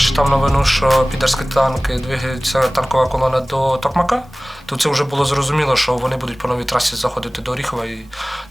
прочитав новину, що підерські танки двигаються танкова колона до Токмака, то це вже було зрозуміло, що вони будуть по новій трасі заходити до Оріхова і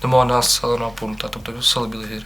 до мого населеного пункту, тобто в село Білогір'я.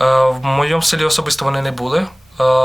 Е, В моєму селі особисто вони не були,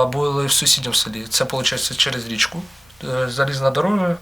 були в сусідньому селі. Це виходить через річку. Е, Залізна дорога,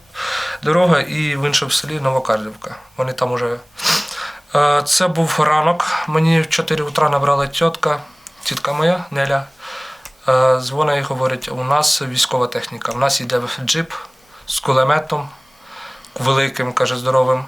дорога і в іншому селі Новокарлівка. Вони там уже. Е, Це був ранок. Мені в 4 утра набрала тітка, тітка моя, Неля. Е, Дзвонить і говорить, у нас військова техніка. У нас йде джип з кулеметом великим, каже, здоровим.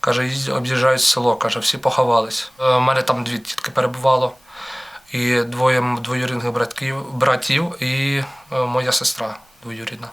Каже, об'їжджають село, каже, всі поховались. Е, У мене там дві тітки перебувало, і двоє двоюрідних братків, братів, і е, моя сестра двоюрідна.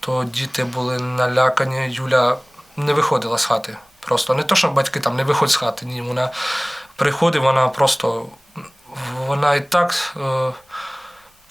То діти були налякані. Юля не виходила з хати. Просто не то, що батьки там не виходять з хати. Ні, вона приходить, вона просто вона і так е,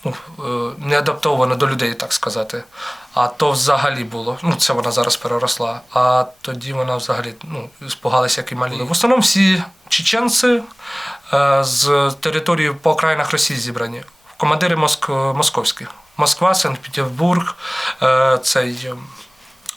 ну, е, не адаптована до людей, так сказати. А то взагалі було. Ну, це вона зараз переросла. А тоді вона взагалі ну, спугалася, як і малі. В основному всі чеченці е, з території по окраїнах Росії зібрані. Командири Моск... московські. Москва, Санкт-Петербург, е, цей, е,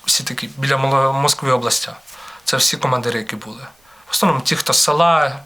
всі такі біля Москви областя. Це всі командири, які були. В основному ті, хто з села,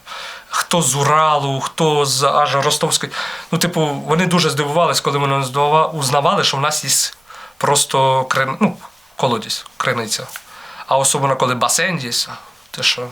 хто з Уралу, хто з аж Ростовської. Ну, типу, вони дуже здивувались, коли вони узнавали, що в нас є просто крин... ну, колодязь, криниця. А особливо, коли басейн є, те що.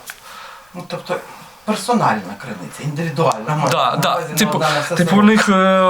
Ну, тобто персональна криниця, індивідуальна. Да, да. Типу, типу, у них е,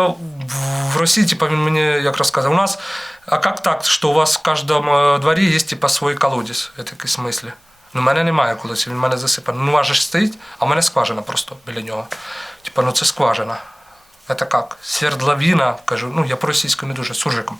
в Росії, типу, він мені як розказав, у нас, а як так, що у вас в кожному дворі є типу, свій колодязь, в такій смислі. Ну, мене немає колодязя, він мене засипаний. Ну, у вас же ж стоїть, а в мене скважина просто біля нього. Типу, ну це скважина. Це як? Свердловина, кажу, ну я по-російську не дуже, суржиком.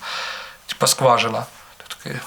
Типа скважина. Такий,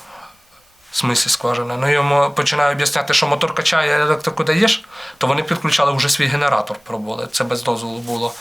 в смислі скважина. Ну йому починаю об'ясняти, що мотор качає, електрику даєш, то вони підключали вже свій генератор, пробували. Це без дозволу було.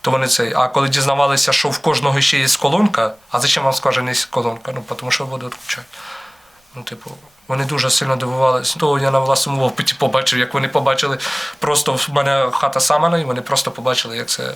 То вони цей. А коли дізнавалися, що в кожного ще є колонка, а зачем вам скважина є колонка? Ну, тому що воду відключають. Ну, типу, вони дуже сильно дивувалися. То я на власному опиті побачив, як вони побачили. Просто в мене хата самана, і вони просто побачили, як це.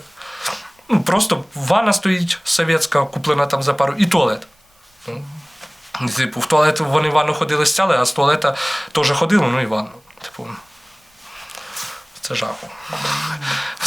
Ну, просто ванна стоїть совєтська, куплена там за пару, і туалет. Ну, Типу, в туалет вони в ванну ходили стяли, а з туалета теж ходили, ну і ванну. Типу, це жах.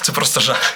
Це просто жах.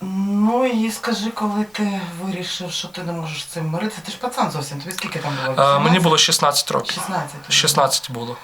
Ну і скажи, коли ти вирішив, що ти не можеш з цим миритися, ти ж пацан зовсім, тобі скільки там було? А, мені було 16 років. 16. 16 було.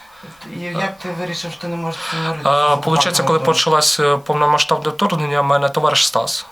І як ти вирішив, що ти не можеш з цим миритися? Получається, коли почалось е, повномасштабне вторгнення, в мене товариш Стас.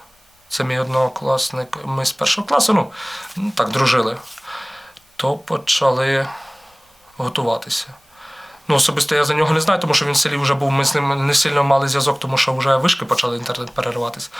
Це мій однокласник. Ми з першого класу, ну так, дружили. То почали готуватися. Ну, особисто я за нього не знаю, тому що він в селі вже був, ми з ним не сильно мали зв'язок, тому що вже вишки почали інтернет перериватись.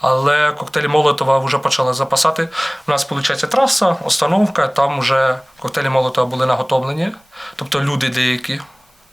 Але коктейлі Молотова вже почали запасати. У нас, виходить, траса, остановка, там вже коктейлі Молотова були наготовлені. Тобто люди деякі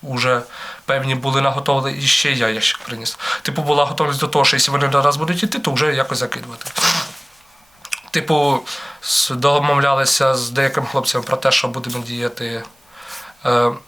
вже певні були наготовлені, і ще я ящик приніс. Типу, була готовність до того, що якщо вони до будуть йти, то вже якось закидувати. Типу, домовлялися з деякими хлопцями про те, що будемо діяти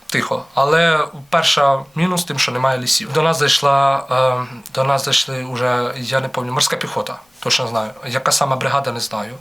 тихо. Але перша мінус тим, що немає лісів. До нас зайшла, е, до нас зайшли вже, я не пам'ятаю, морська піхота, точно знаю. Яка саме бригада, не знаю.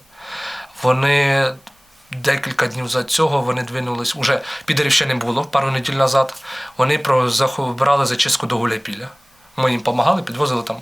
Вони декілька днів за цього вони двинулись, уже підерів ще не було, пару неділь назад. Вони брали зачистку до Гуляйпіля. Ми їм допомагали, підвозили там,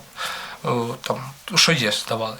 е, там, що є, давали.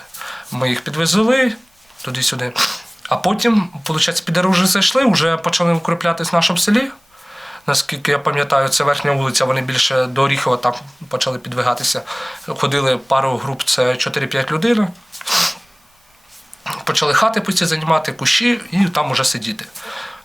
Ми їх підвезли туди-сюди. А потім, виходить, підери вже зайшли, вже почали укріплятись в нашому селі. Наскільки я пам'ятаю, це верхня вулиця, вони більше до Оріхова там почали підвигатися. Ходили пару груп, це 4-5 людей. Почали хати пусті займати, кущі і там уже сидіти.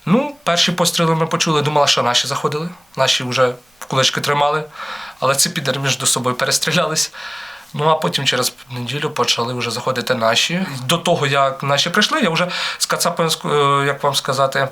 Ну, перші постріли ми почули, думали, що наші заходили. Наші вже в кулачки тримали, але ці підери між собою перестрілялись. Ну а потім через неділю почали вже заходити наші. До того, як наші прийшли, я вже з Кацапинською, як вам сказати,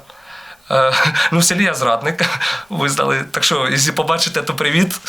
е, ну в селі я зрадник. Визнали. Так що, якщо побачите, то привіт,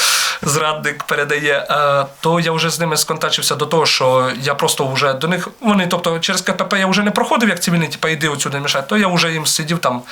зрадник передає. Е, То я вже з ними сконтачився до того, що я просто вже до них. Вони, тобто, через КПП я вже не проходив як цивільний, типу, іди отсюди мішати, то я вже їм сидів там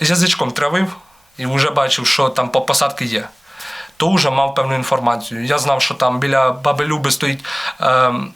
язичком травив і вже бачив, що там по посадки є то вже мав певну інформацію. Я знав, що там біля баби Люби стоїть ем,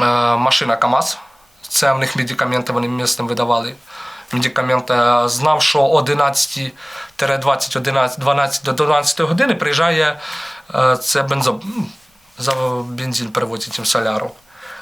е, машина КАМАЗ. Це в них медикаменти вони місним видавали. Медикаменти Е, знав, що 11-20, 11, 12 до 12 години приїжджає е, це бензо, за бензин перевозять їм соляру,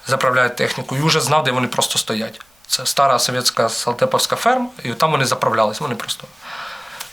заправляють техніку. І вже знав, де вони просто стоять. Це стара совєтська салтеповська ферма, і там вони заправлялись. Вони просто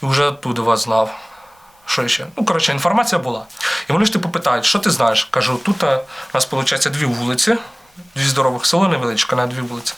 і вже туди вас знав. Що ще? Ну, коротше, інформація була. І вони ж типу питають, що ти знаєш? Кажу, тут е, у нас виходить дві вулиці, дві здорових село невеличке, на дві вулиці.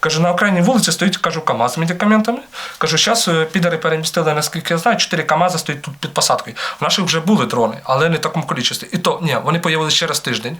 Кажу, на окраїнній вулиці стоїть, кажу, КАМАЗ з медикаментами. Кажу, зараз підари перемістили, наскільки я знаю, чотири КАМАЗа стоять тут під посадкою. У наших вже були дрони, але не в такому кількості. І то, ні, вони з'явилися через тиждень.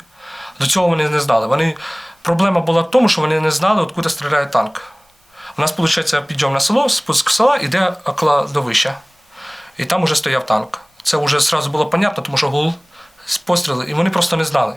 До цього вони не знали. Вони... Проблема була в тому, що вони не знали, откуда стріляє танк. У нас, виходить, підйом на село, спуск села, іде кладовище. І там уже стояв танк. Це вже одразу було понятно, тому що гул, постріли, і вони просто не знали.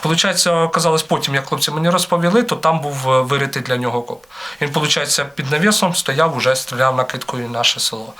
Получається, казалось, потім, як хлопці мені розповіли, то там був е, виритий для нього коп. Він, виходить, під навісом стояв, уже стріляв накидкою наше село.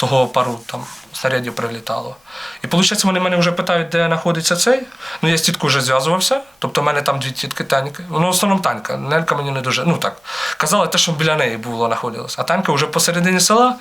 Того пару там снарядів прилітало. І виходить, вони мене вже питають, де знаходиться цей. Ну, я з тіткою вже зв'язувався. Тобто, в мене там дві тітки таньки. Ну, в основному танька. Нелька мені не дуже. Ну так. Казали те, що біля неї було знаходилось. А танька вже посередині села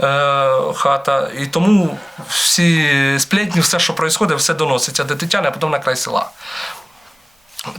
е, хата. І тому всі сплетні, все, що відбувається, все доноситься до Тетяни, а потім на край села.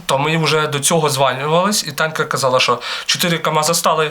То ми вже до цього званювались, і Танька казала, що чотири КАМАЗа стали,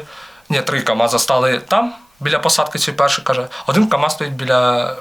ні, три КАМАЗа стали там, біля посадки цієї першої, каже, один КАМАЗ стоїть біля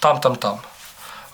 там, там, там.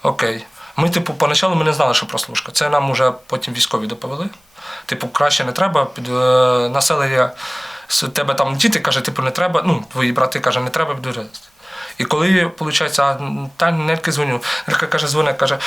Окей. Ми, типу, поначалу ми не знали, що прослушка. Це нам вже потім військові доповіли. Типу, краще не треба. Під е, населення тебе там діти каже, типу, не треба. Ну, твої брати каже, не треба підвести. І коли, виходить, та нельки дзвоню, Нелька каже, дзвоне, каже,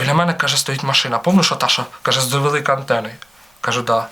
біля мене каже, стоїть машина. Помниш, що та, що каже, з великою антеною. Кажу, да.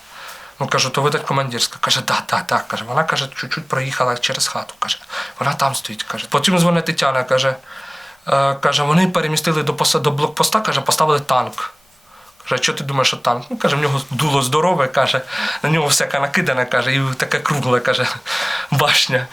Ну кажу, то видать командирська. Каже, да, да, да. Каже, вона каже, чуть-чуть проїхала через хату. Каже, вона там стоїть. Каже. Потім дзвонить Тетяна, каже, е, каже, вони перемістили до, поса- до блокпоста, каже, поставили танк. Каже, що ти думаєш, що танк? Ну, каже, в нього дуло здорове, каже, на нього всяке накидане, каже, і таке кругле, каже, башня.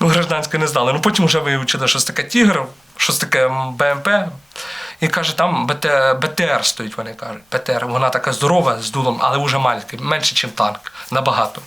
Ну, гражданське не знали. Ну потім вже вивчили, що це таке тігр, щось таке БМП. І каже, там БТ, БТР стоїть, вони кажуть. БТР, вона така здорова з дулом, але вже маленький, менше, ніж танк. Набагато.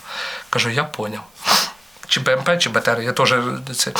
Кажу, я поняв. Чи БМП, чи БТР, я теж це.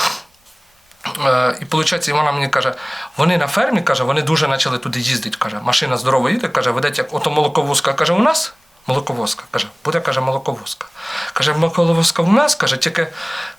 Е, І виходить, вона мені каже, вони на фермі, каже, вони дуже почали туди їздити. Каже, машина здорова їде, каже, ведеть як ото молоковозка, каже, у нас молоковозка. Каже, буде, каже, молоковозка. Каже, молоковозка у нас, каже, тільки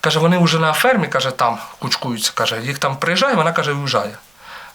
каже, вони вже на фермі, каже, там кучкуються, каже, їх там приїжджає, вона каже, уїжджає.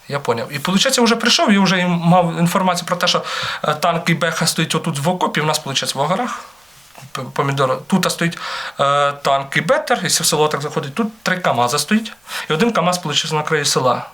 Я поняв. І виходить, вже прийшов, я вже мав інформацію про те, що е, танк і Беха стоїть отут в окопі, у нас, виходить, в горах. П- Помідора. Тут стоїть е, танк і бетер, якщо в село так заходить, тут три КАМАЗа стоїть. І один КАМАЗ, виходить, на краї села.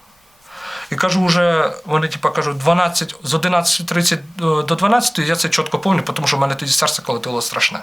І кажу, вже вони типу, кажуть, 12, з 11.30 до- до 12 я це чітко пам'ятаю, тому що в мене тоді серце колотило страшне.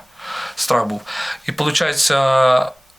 Страх був. І виходить,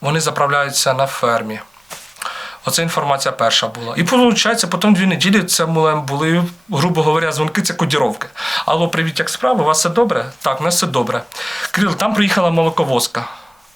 вони заправляються на фермі. Оце інформація перша була. І виходить, потім дві неділі це були, грубо говоря, дзвонки, це кодіровки. Алло, привіт, як справи? У вас все добре? Так, у нас все добре. Кирил, там приїхала молоковозка.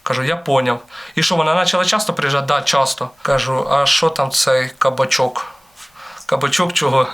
Кажу, я поняв. І що, вона почала часто приїжджати? Так, да, часто. Кажу, а що там цей кабачок? Кабачок чого?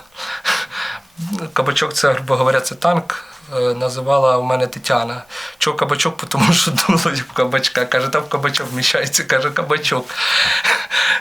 Кабачок це, грубо говоря, це танк. е, Називала у мене Тетяна. Чого кабачок? Тому що дуло як кабачка. Каже, там кабачок вміщається, каже, кабачок.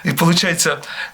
І виходить,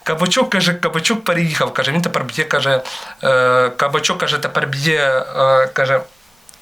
кабачок каже, кабачок переїхав. Каже, він тепер б'є, каже, е, кабачок каже, тепер б'є, е, каже,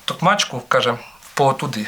токмачку, каже, по туди.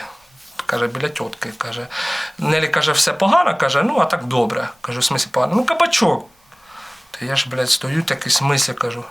Каже, біля тітки. Каже. Нелі каже, все погано, каже, ну а так добре. Кажу, в смислі погано. Ну, кабачок. Я ж, блядь, стою такий смислі, кажу.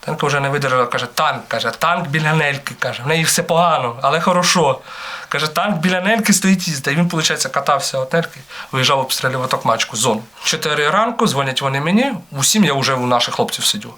Танка вже не видержала, каже, танк, каже, танк біля нельки, каже, в неї все погано, але хорошо. Каже, танк біля нельки стоїть їздить. І він, виходить, катався від нельки, виїжджав обстрілювати токмачку, зону. Чотири ранку дзвонять вони мені, усім я вже у наших хлопців сидю.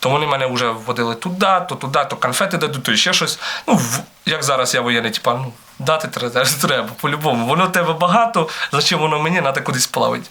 То вони мене вже водили туди, то туди, то конфети дадуть, то ще щось. Ну, як зараз я воєнний, типа, ну, дати треба, по-любому. Воно тебе багато, зачем воно мені, треба кудись плавати.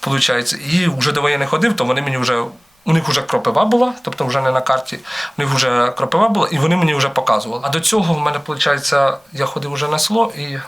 Получається. І вже до воєнних ходив, то вони мені вже. У них вже кропива була, тобто вже не на карті, у них вже кропива була, і вони мені вже показували. А до цього в мене, виходить, я ходив вже на село і.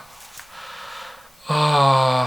А,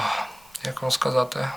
як вам сказати?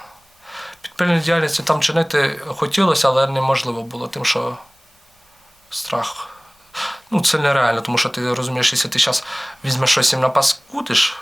Підпільну діяльність там чинити хотілося, але неможливо було, тим, що страх. ну, це нереально, тому що ти розумієш, якщо ти зараз візьмеш щось їм напаскудиш,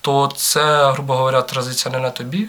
то це, грубо говоря, отразиться не на тобі.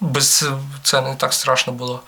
Без це не так страшно було.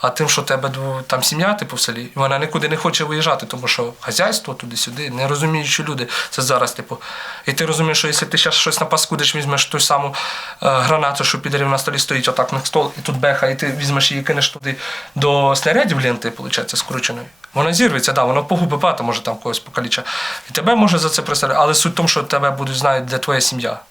А тим, що тебе там сім'я, типу в селі, і вона нікуди не хоче виїжджати, тому що хазяйство туди-сюди, не розуміючі люди. Це зараз, типу. І ти розумієш, що якщо ти зараз щось напаскудиш, візьмеш ту саму е, гранату, що підарів на столі стоїть, отак на стол, і тут беха, і ти візьмеш її кинеш туди до снарядів ленти, виходить, скрученої. Вона зірветься, да, воно погубить багато, може там когось покаліча. І тебе може за це представляти. Але суть в тому, що тебе будуть знають, де твоя сім'я.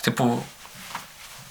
Типу,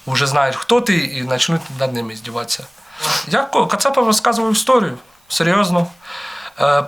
вже знають, хто ти, і почнуть над ними здіватися. Я Кацапов розказував історію, серйозно. Е,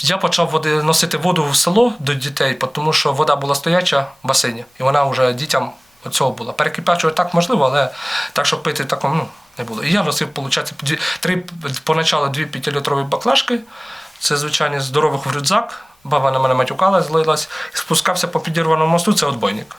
я почав води, носити воду в село до дітей, тому що вода була стояча в басейні, і вона вже дітям оцього була. Перекипячувати так можливо, але так, щоб пити такого ну, не було. І я носив, виходить, три, поначалу дві п'ятилітрові баклажки, це звичайні здорових в рюкзак. Баба на мене матюкала, злилась, спускався по підірваному мосту, це отбойник.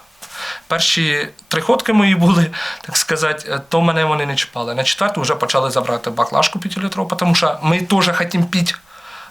Перші три ходки мої були, так сказати, е, то мене вони не чіпали. На четверту вже почали забрати баклажку 5-літрову, тому що ми теж хочемо пити.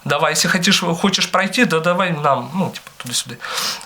Давай, якщо хочеш, хочеш пройти, то давай нам, ну, типу, туди-сюди.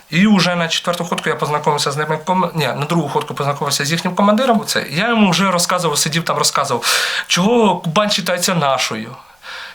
І вже на четверту ходку я познайомився з ними. Ні, на другу ходку познайомився з їхнім командиром. Це. Я йому вже розказував, сидів там, розказував, чого Кубань вважається нашою.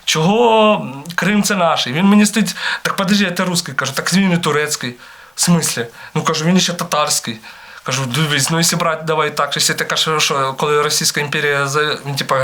Чого Крим це наш? Він мені стоїть, так подожди, я ти русський. Кажу, так він не турецький. В смислі? Ну кажу, він ще татарський. Кажу, дивись, ну якщо брати, давай так, якщо ти кажеш, що коли Російська імперія він типу,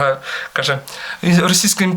каже, Російське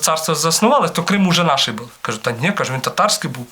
царство заснувалось, то Крим уже наш був. Кажу, та ні, кажу, він татарський був.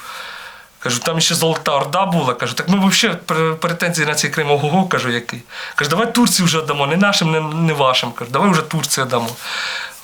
Кажу, там ще Золота Орда була. Кажу, так ми взагалі пр- претензії на цей Крим ого, кажу, який. Кажу, давай Турцію вже дамо, не нашим, не, не вашим. Кажу, давай вже Турцію дамо.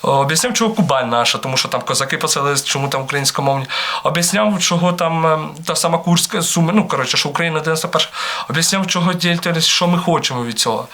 О, Об'ясняв, чого Кубань наша, тому що там козаки поселились, чому там українськомовні. Об'ясняв, чого там ем, та сама Курська суми, ну коротше, що Україна 91. Об'ясняв, чого діяльність, що ми хочемо від цього.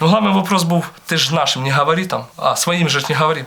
Ну, главный вопрос был, ты же нашим не говори там, а своим же ж не говорим.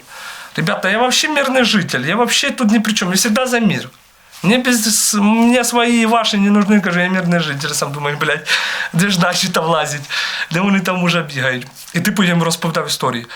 Ребята, я вообще мирный житель, я вообще тут ни при чем, я всегда за мир. Мне, без, мне свои и ваши не нужны, кажу, я мирний житель, сам думаю, блядь, де ж наші там лазять, де вони там уже бігають. І типу я їм розповідав історії.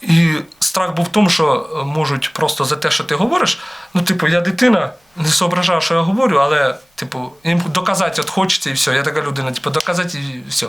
І страх був в тому, що е, можуть просто за те, що ти говориш. Ну, типу, я дитина, не соображаю, що я говорю, але, типу, їм доказати от хочеться і все. Я така людина, типу, доказати і все.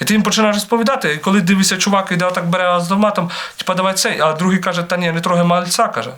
І ти їм починаєш розповідати, і коли дивишся, чувак іде отак бере автоматом, типу, давай цей, а другий каже, та ні, не трогай мальця, каже.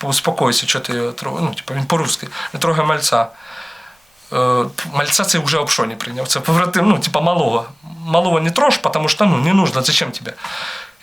Типу, успокойся, що ти. Ну, типу, він по-русски, не трогай мальця. Е, Мальця це вже обшо не прийняв. Це побратим, ну, типа малого. Малого не трожь, потому что ну, не нужно, зачем тебе?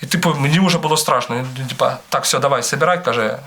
І типу, мені вже було страшно. Типа, так, все, давай, собирай, каже,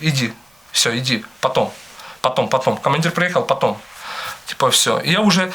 іди, все, іди, потом, потом, потом. Командир приїхав, потом. Типа, все. І я вже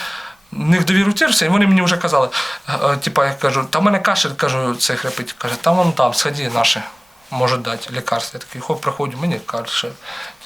них довіру терся, і вони мені вже казали, е, типа, я кажу, та в мене кашель, кажу, цей хрипить. Каже, там вон там, сходи, наші, можуть дати лікарство. Я такий, хоп, приходжу, мені кашель.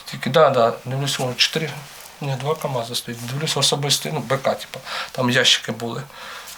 Тільки, да, да, дивлюсь, воно чотири, ні, два КАМАЗи стоїть. Дивлюсь особисто, ну, БК, типа, там ящики були.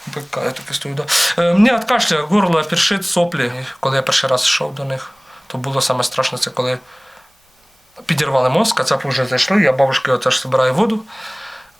БК, я таки стою, да. Е, мені від кашля, горло, першит, соплі. І коли я перший раз йшов до них, то було саме страшне, це коли підірвали мозк, кацапи вже зайшли, я бабушки оце ж збираю воду.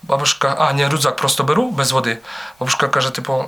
Бабушка, а, ні, рюкзак просто беру без води. Бабушка каже, типу,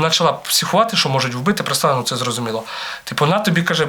почала психувати, що можуть вбити, представила, ну це зрозуміло. Типу, на тобі каже, е,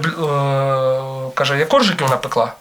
каже, я коржиків напекла.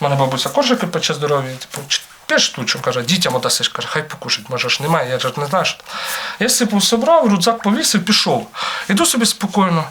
У мене бабуся коржики пече здорові, типу, «Ч- п'ять штучок, каже, дітям одасиш, каже, хай покушать, може ж немає, я ж не знаю, що. там». Я сипу собрав, рюкзак повісив, пішов. Іду собі спокійно.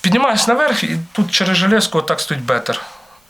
Піднімаюсь наверх, і тут через железку отак стоїть бетер.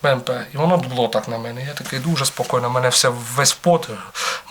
БМП. І воно дуло так на мене. Я такий дуже спокійно, мене все весь пот,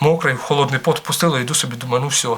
мокрий, холодний пот впустило, йду собі, думаю, ну все.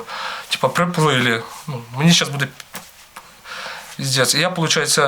Типа приплили. Ну, мені зараз буде піздець. І я, виходить,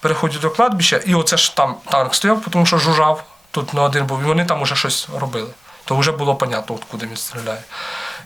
переходжу до кладбища, і оце ж там танк стояв, тому що жужжав, тут на один був, і вони там уже щось робили. То вже було понятно, откуди він стріляє.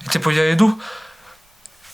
І типу я йду,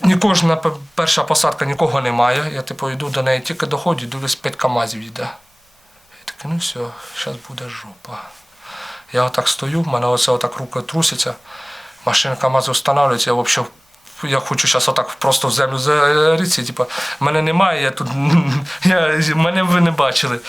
ні кожна перша посадка нікого немає. Я типу йду до неї, тільки доходжу, дивлюсь, п'ять КАМАЗів йде. Такий, ну все, зараз буде жопа. Я отак стою, в мене оце отак руки трусяться, машина КАМАЗ встановлюється, я взагалі я хочу зараз отак просто в землю заритися, типу, мене немає, я тут, я, мене ви не бачили.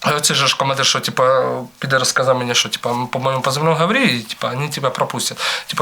А оце ж командир, що типа, піде розказав мені, що типа, по-моєму, позивному говори, і типа, вони тебе пропустять. І,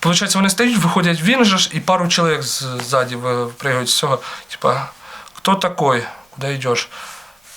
получається, вони стоять, виходять він же ж, і пару чоловік ззаді випрыгають з цього. Типа, хто такой? Куди йдеш?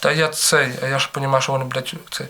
Та я цей, а я ж розумію, що вони, блядь, цей.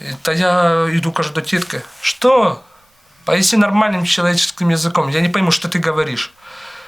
І, та я йду, кажу, до тітки, що? Поясни нормальным человеческим языком. Я не пойму, что ты говоришь.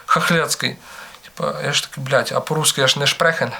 Хохляцкий. Типа, я ж такий, блядь, а по-русски я ж не шпрехен.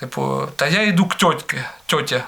Типу, та я йду к тетке, тете.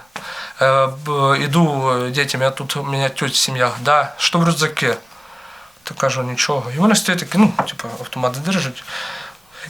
Э, б- иду э, детям, я тут у меня тетя сім'я. Да, що в рюкзаке? Та кажу, нічого. І вони стоять такі, ну, типу, автомати держать.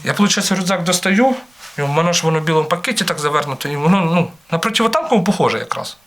Я, виходить, рюкзак достаю, і в мене ж воно в білому пакеті так завернуто, і воно ну, на противотанкову похоже якраз.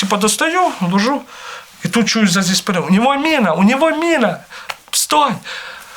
Типа достаю, ложу, і тут чую за зі спини, у нього міна, у нього міна, стой!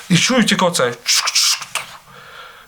І чую тільки оце.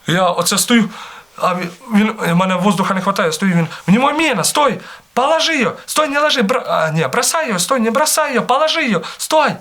Я оце стою, а він, у мене воздуха не вистачає, стою, він, у нього міна, стой, положи її, стой, не ложи, бра... а, не, бросай її, стой, не бросай її, положи її, стой.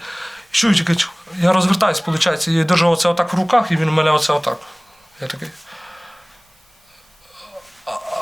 Чую тільки, я розвертаюсь, виходить, і держу оце отак в руках, і він у мене оце отак. Я такий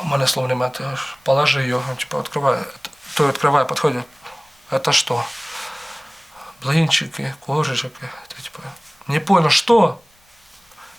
А у мене слов немає, ти аж положи його, типа, відкривай. Той відкриває, підходить. Это что? Блинчики, коржики. Это, типа, не понял, что?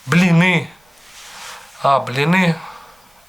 Блины. А, бліни.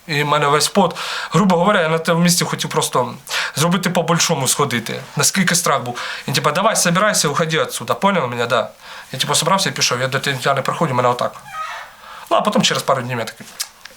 І в мене весь пот. Грубо говоря, я на те в місці хотів просто зробити по-большому сходити. Наскільки страх був. І типа, давай, собирайся, уходи отсюда. Понял мене, да. Я типу собрався і пішов. Я до Тетяни приходжу, мене отак. Ну, а потім через пару днів я такий.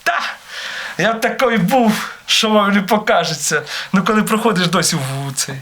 Та! Я такий був, що вам не покажеться. Ну, коли проходиш, досі в цей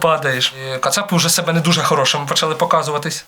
падаєш. І Кацапи вже себе не дуже хорошими почали показуватись.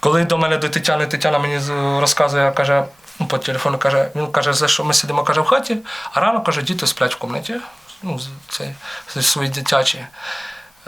Коли до мене до Тетяни, Тетяна мені розказує, каже, ну, по телефону каже, він каже, за що ми сидимо каже, в хаті, а рано каже, діти сплять в кімнаті, ну, цей, свої дитячі.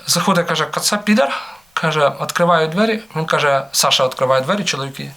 Заходить, каже, кацап підар, каже, відкриває двері. Він каже, Саша відкриває двері, чоловіки.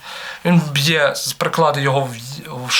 Він б'є з прикладу його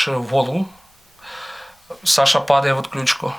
в голову. Саша падає в отключку.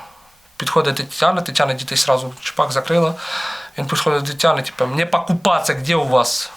Підходить Тетяна, Тетяна дітей сразу чпак закрила. Він підходить до Тетяни, типа, мені покупатися, де у вас?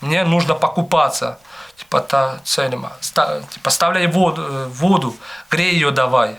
Мені нужно покупатися. Типа, та це нема. Ста, типа, ставляй воду, е, воду, грій її давай.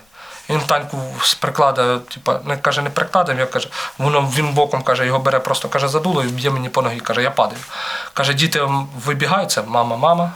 Він таньку з приклада, типа, не каже, не прикладом, я каже, воно він боком каже, його бере, просто каже, задуло і б'є мені по ногі. Каже, я падаю. Каже, діти вибігаються, мама, мама.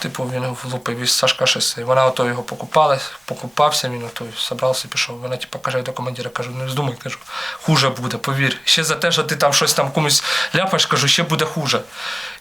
Типу, він влупив із Сашка. І Вона ото його покупала, покупався, він ото зібрався, пішов. Вона типу, каже до командира, кажу, не здумай, кажу, хуже буде, повір. Ще за те, що ти там щось там комусь ляпаєш, кажу, ще буде хуже.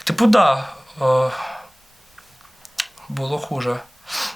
Типу, да, е, було хуже.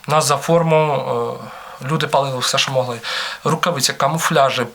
Нас за форму е, люди палили все, що могли. Рукавиці, камуфляжі,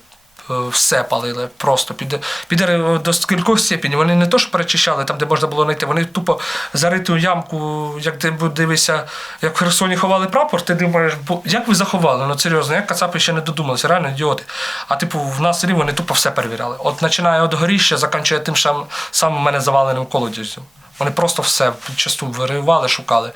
все палили просто. Під, підери до скількох степені. Вони не то, що перечищали там, де можна було знайти, вони тупо зариту ямку, як ти дивишся, як в Херсоні ховали прапор, ти думаєш, бо як ви заховали? Ну серйозно, як кацапи ще не додумалися, реально ідіоти. А типу, в нас селі вони тупо все перевіряли. От починає від горіща, закінчує тим сам- самим мене заваленим колодязем. Вони просто все часто виривали, шукали.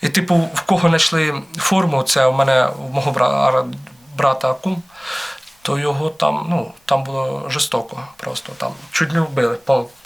І, типу, в кого знайшли форму, це у мене у мого бра- брата кум, то його там, ну, там було жорстоко просто. Там чуть не вбили.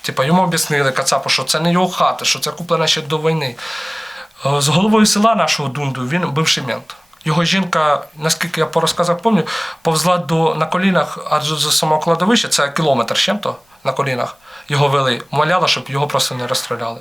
Типу, йому об'яснили Кацапу, що це не його хата, що це куплена ще до війни. Е, З головою села нашого Дунду він бивший мент. Його жінка, наскільки я по розказах пам'ятаю, повзла до, на колінах аж до самого кладовища, це кілометр чим-то на колінах. Його вели, моляла, щоб його просто не розстріляли.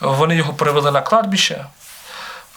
Вони його привели на кладбище,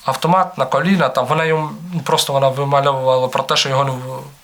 автомат на коліна, там вона йому просто вона вимальовувала про те, що його не,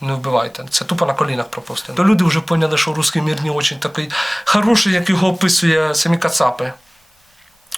не вбивайте. Це тупо на колінах пропустили. То люди вже поняли, що русський мір не дуже такий хороший, як його описує самі кацапи.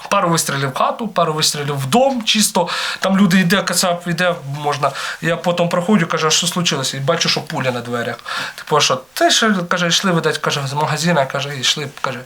Пару вистрілів в хату, пару вистрілів в чисто. Там люди йде, кацап йде, можна. Я потім проходжу, кажу, що случилося? І бачу, що пуля на дверях. Типу, що ти ще каже, йшли, видать, каже, з магазина, каже, йшли, каже.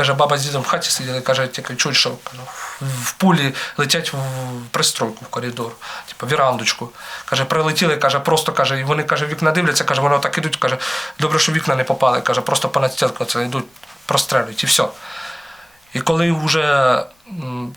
Каже, баба з дідом в хаті сиділи, каже, тільки чуть, що каже, в пулі летять в пристройку в коридор, типу вірандочку. Каже, прилетіли, каже, просто каже, і вони каже, вікна дивляться, каже, вони так ідуть, каже, добре, що вікна не попали, каже, просто понад стілку це йдуть, прострелюють і все. І коли вже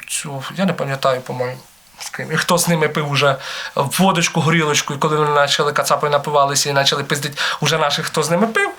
цю, я не пам'ятаю, по-моєму, з і хто з ними пив вже водочку, горілочку, і коли вони почали кацапи напивалися і почали пиздити уже наших, хто з ними пив,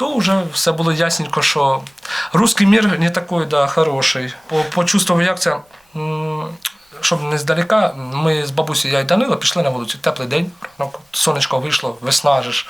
то вже все було ясненько, що русський мір не такий да, хороший. По- Почувствував, як це. Щоб не здалека, ми з бабусею, я і Данила пішли на вулицю. Теплий день, сонечко вийшло, весна ж.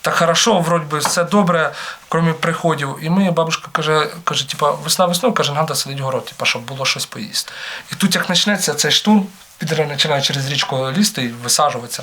Так хорошо, вроді би, все добре, крім приходів. І ми, бабушка каже, каже, типа, весна весною, каже, треба садити город, типа, щоб було щось поїсти. І тут як почнеться цей штурм, підери починають через річку лізти і висаджуватися.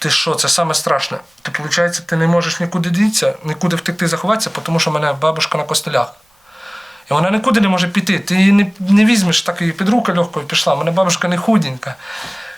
Ти що, це саме страшне. Ти, виходить, ти не можеш нікуди дітися, нікуди втекти заховатися, тому що мене бабушка на костелях. І вона нікуди не може піти. Ти її не, не візьмеш так і під руку легко пішла. У мене бабушка не худенька.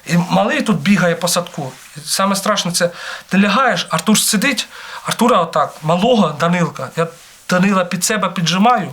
І малий тут бігає по садку. І саме страшне це ти лягаєш, Артур сидить, Артура отак, малого Данилка. Я Данила під себе піджимаю,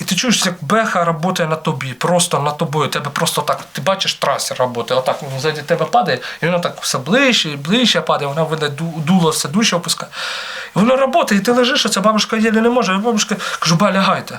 і ти чуєш, як беха працює на тобі, просто над тобою. Тебе просто так, ти бачиш трасер працює, отак ззаді тебе падає, і воно так все ближче і ближче падає, вона видає дуло все дужче опускає. І воно працює, і ти лежиш, а ця бабушка єлі не може. А бабушка кажу, ба, лягайте.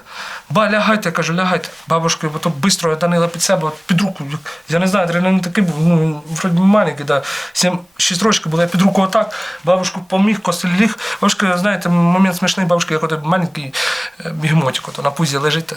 Ба, лягайте, кажу, лягайте. Бабушка, бо то швидко Данила під себе, під руку. Я не знаю, адреналін такий був, ну, вроді маленький, да. 7-6 років було, я під руку отак, бабушку поміг, костель ліг. Бабушка, знаєте, момент смішний, бабушка, як от маленький е, бігмотик, от на пузі лежить.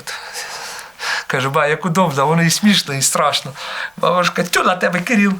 Кажу, ба, як удобно, воно і смішно, і страшно. Бабушка, тю на тебе, Кирил.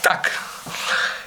Так.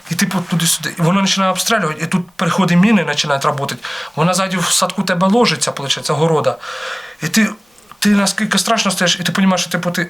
І типу туди-сюди. І воно починає обстрілювати, і тут приходить міни починають працювати. Вона ззаді в садку тебе ложиться, виходить, города. І ти, ти наскільки страшно стаєш, і ти розумієш, що типу, ти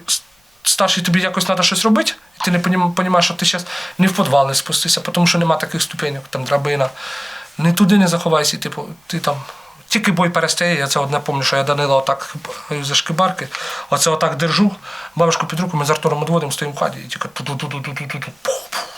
старший тобі якось треба щось робити, і ти не розумієш, що ти зараз не в підвал не спустися, тому що нема таких ступенек, там драбина. Не туди не заховайся, і, типу, ти там. Тільки бой перестає, я це одне пам'ятаю, що я Данила отак за шкибарки, оце отак держу, бабушку під руку, ми з Артуром одводимо, стоїмо в хаті, і тільки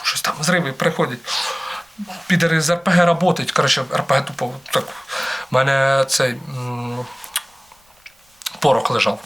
щось там зриви приходять. Підери з РПГ работають, коротше, РПГ тупо так. У мене цей порох лежав,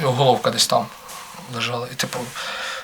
його головка десь там лежала. І типу,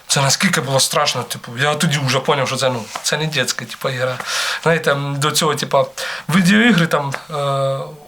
це наскільки було страшно, типу, я тоді вже зрозумів, що це, ну, це не дитяча типу, ігра. Знаєте, до цього, типу, відеоігри там. Е,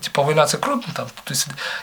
Типа війна це круто, там.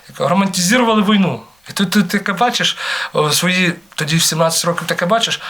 Як Романтизували війну. І ти, ти, ти таке бачиш, свої тоді в 17 років таке бачиш,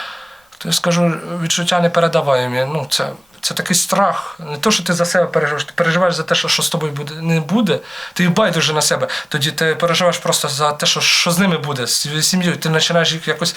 то я скажу, відчуття не передаваємі. Ну, це, це такий страх. Не то, що ти за себе переживаєш, ти переживаєш за те, що, що з тобою буде, не буде, ти байдуже на себе. Тоді ти переживаєш просто за те, що, що з ними буде, з сім'єю. Ти починаєш їх якось,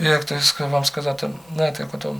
як то вам сказати, знаєте, як ото.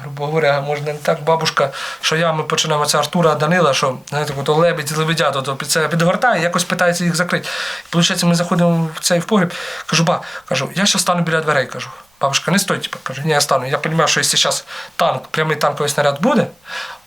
Грубо говоря, можна не так бабушка, що я ми починаємо це Артура Данила, що знаєте, то лебідь, лебедя, то під себе підгортає, якось питається їх закрити. І виходить, ми заходимо в цей в погріб. Кажу, ба, кажу, я ще стану біля дверей. кажу. Бабушка, не стой, типу, кажу, ні, я стану. Я розумію, що якщо зараз танк, прямий танковий снаряд буде,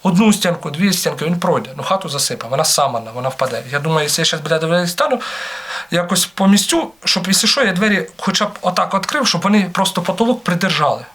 одну стінку, дві стінки, він пройде, ну хату засипе, вона самана, вона впаде. Я думаю, якщо я зараз біля дверей стану, якось по місцю, щоб, якщо що, я двері хоча б отак відкрив, щоб вони просто потолок придержали.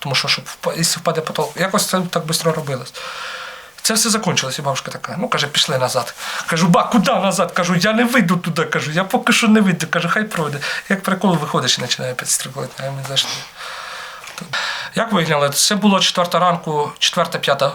Тому що, щоб впаде потолок, якось це так швидко робилось. Це все закінчилось, і бабушка така, ну каже, пішли назад. Кажу, ба, куди назад? Кажу, я не вийду туди. Кажу, я поки що не вийду. Каже, хай пройде. Як прикол виходиш і починає підстрибувати. А ми зайшли. Як вигнали? Це було четверта ранку, четверта, п'ята.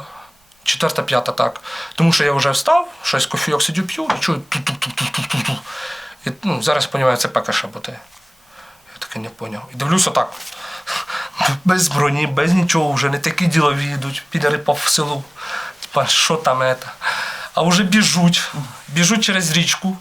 Четверта, п'ята, так. Тому що я вже встав, щось кофійок сидю п'ю і чую ту-ту-ту-ту-ту-ту. І ну, зараз розумію, це пекаша буде. Я таки не зрозумів. І дивлюся так. Без броні, без нічого, вже не такі ділові йдуть, підари по селу. Що там это? А вже біжуть, біжуть через річку.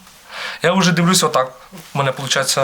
Я вже дивлюся отак. У мене, виходить,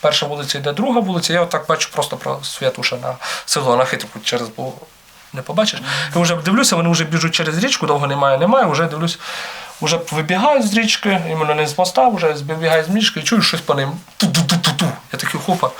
перша вулиця йде друга вулиця, я отак бачу просто про свят уже на село, на хитрку через бо не побачиш. Я вже дивлюся, вони вже біжуть через річку, довго немає, немає, вже дивлюсь, вже вибігають з річки, іменно не з моста, вже вибігають з річки і чую щось по ним. Ту-ту-ту-ту-ту. Я такий хопа.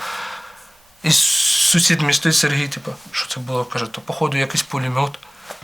І сусід мій стоїть Сергій, типу, що це було? Каже, то походу якийсь пулемет.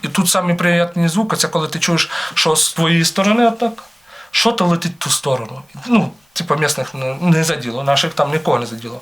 І тут самі приємні звуки, це коли ти чуєш, що з твоєї сторони отак, що то летить в ту сторону. Ну, типу, місних не, заділо, наших там нікого не заділо.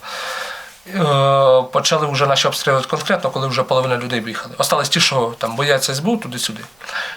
Е, почали вже наші обстрілювати конкретно, коли вже половина людей виїхали. Остались ті, що там бояться СБУ туди-сюди.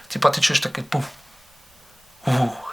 Типа ти чуєш такий пуф. Ух,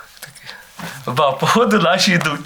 Ба, походу наші йдуть.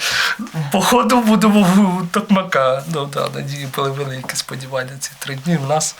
Походу будемо в Токмака. Ну да, надії були великі сподівання ці три дні в нас.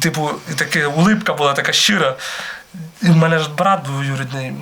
Типу, така улипка була така щира. І в мене ж брат був юридний,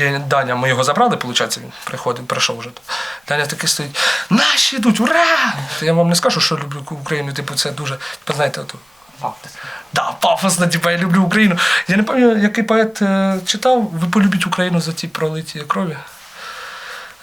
е, Даня, ми його забрали, виходить, він приходив, прийшов вже. Даня такий стоїть, наші йдуть, ура! Я вам не скажу, що люблю Україну, типу, це дуже, знаєте, ото, Да, пафосно, типа, я люблю Україну. Я не пам'ятаю, який поет е, читав, ви полюбіть Україну за ті пролиті крові.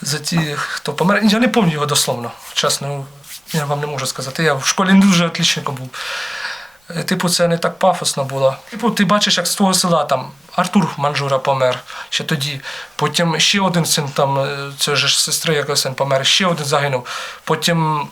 За ті, хто помер. Я не пам'ятаю його дословно, чесно, я вам не можу сказати. Я в школі не дуже отлічником був. Е, Типу, це не так пафосно було. Типу, ти бачиш, як з твого села там Артур Манжура помер ще тоді. Потім ще один син там, це ж сестри, якось син помер, ще один загинув. Потім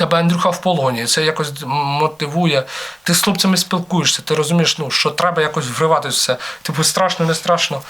тебе Андрюха в полоні, це якось мотивує. Ти з хлопцями спілкуєшся, ти розумієш, ну, що треба якось вриватися все. Типу, страшно, не страшно.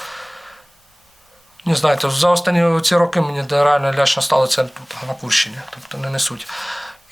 Не знаю, то за останні ці роки мені реально лячно стало це на Курщині. Тобто не несуть.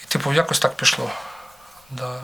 І типу, якось так пішло. Да.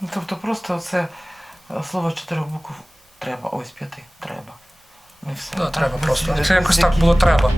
Ну, Тобто просто це е, слово чотирьох букв треба, ось п'яти, треба. І все. Да, треба просто. Це якось так було треба.